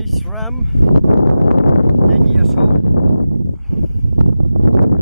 nice ram, 10 years old.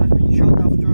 Has been shot after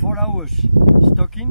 4 hours stocking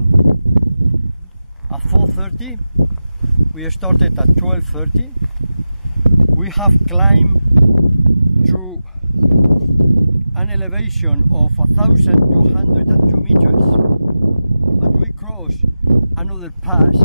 at 4.30. We started at 12.30. We have climbed to an elevation of 1,202 meters, but we cross another pass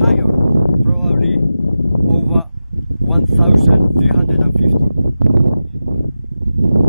higher, probably over 1,350.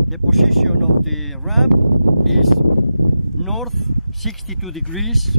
The position of the ram is north 62 degrees,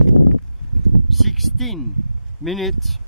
16 minutes,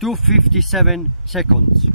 257 seconds.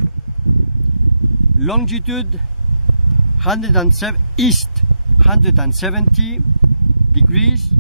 Longitude 107 east 170 degrees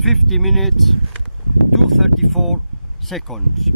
50 minutes 234 seconds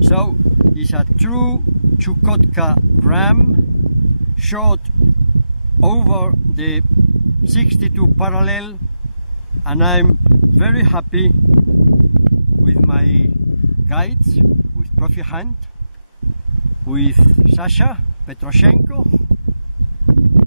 so it's a true Chukotka ram shot over the 62 parallel and I'm very happy with my guides with ProfiHunt with Sasha Petroshenko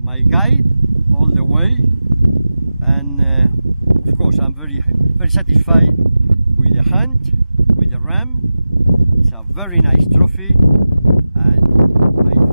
my guide all the way. And uh, of course I'm very very satisfied with the hunt with the ram. It's a very nice trophy I